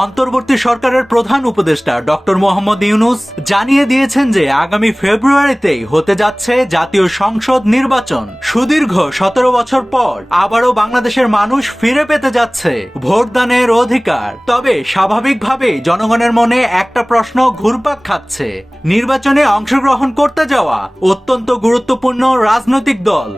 অন্তর্বর্তী সরকারের প্রধান উপদেষ্টা ডক্টর মোহাম্মদ ইউনুস জানিয়ে দিয়েছেন যে আগামী ফেব্রুয়ারিতেই হতে যাচ্ছে জাতীয় সংসদ নির্বাচন। সুদীর্ঘ সতেরো বছর পর আবারও বাংলাদেশের মানুষ ফিরে পেতে যাচ্ছে ভোটদানের অধিকার। তবে স্বাভাবিকভাবেই জনগণের মনে একটা প্রশ্ন ঘুরপাক খাচ্ছে। নির্বাচনে অংশগ্রহণ করতে যাওয়া অত্যন্ত গুরুত্বপূর্ণ রাজনৈতিক দল।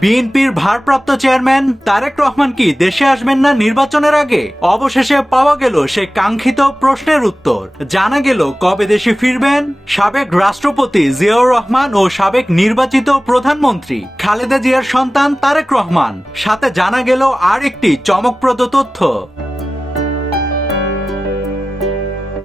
বিএনপির ভারপ্রাপ্ত চেয়ারম্যান তারেক রহমান কি দেশে আসবেন না নির্বাচনের আগে? অবশেষে পাওয়া গেল সে কাঙ্ক্ষিত প্রশ্নের উত্তর। জানা গেল কবে দেশে ফিরবেন? সাবেক রাষ্ট্রপতি জিয়াউর রহমান ও সাবেক নির্বাচিত প্রধানমন্ত্রী খালেদা জিয়ার সন্তান তারেক রহমান। সাথে জানা গেল আর একটি চমকপ্রদ তথ্য।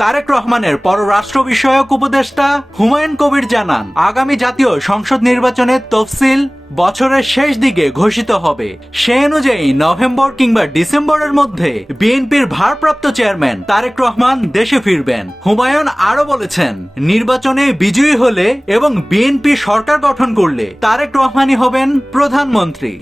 তারেক রহমানের পররাষ্ট্র বিষয়ক উপদেষ্টা হুমায়ুন কবির জানান, আগামী জাতীয় সংসদ নির্বাচনের তফসিল বছরের শেষ দিকে ঘোষিত হবে। সে অনুযায়ী নভেম্বর কিংবা ডিসেম্বরের মধ্যে বিএনপির ভারপ্রাপ্ত চেয়ারম্যান তারেক রহমান দেশে ফিরবেন। হুমায়ুন আরও বলেছেন, নির্বাচনে বিজয়ী হলে এবং বিএনপি সরকার গঠন করলে তারেক রহমানই হবেন প্রধানমন্ত্রী।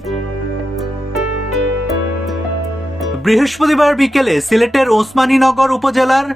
বৃহস্পতিবার বিকেলে সিলেটের ওসমানীনগর উপজেলার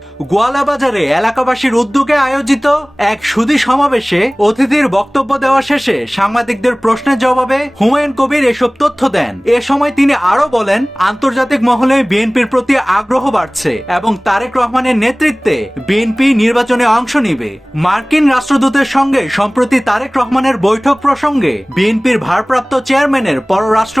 গোয়ালাবাজারে এলাকাবাসীর উদ্যোগে আয়োজিত এক সুদী সমাবেশে অতিথির বক্তব্য দেওয়া শেষে সাংবাদিকদের প্রশ্নের জবাবে হুমায়ুন কবির এসব তথ্য দেন। এ সময় তিনি আরও বলেন, আন্তর্জাতিক মহলে বিএনপির প্রতি আগ্রহ বাড়ছে এবং তারেক রহমানের নেতৃত্বে বিএনপি নির্বাচনে অংশ নিবে। মার্কিন রাষ্ট্রদূতের সঙ্গে সম্প্রতি তারেক রহমানের বৈঠক প্রসঙ্গে বিএনপির ভারপ্রাপ্ত চেয়ারম্যানের পররাষ্ট্র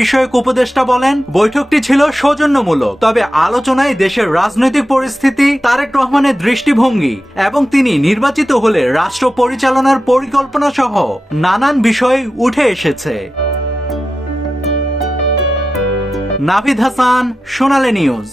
বিষয়ক উপদেষ্টা বলেন, বৈঠকটি ছিল সৌজন্যমূলক তবে আলোচনায় দেশের রাজনৈতিক পরিস্থিতি, তারেক রহমানের দৃষ্টিভঙ্গি এবং তিনি নির্বাচিত হলে রাষ্ট্র পরিচালনার পরিকল্পনা সহ নানান বিষয় উঠে এসেছে। নাভিদ হাসান, সোনালী নিউজ।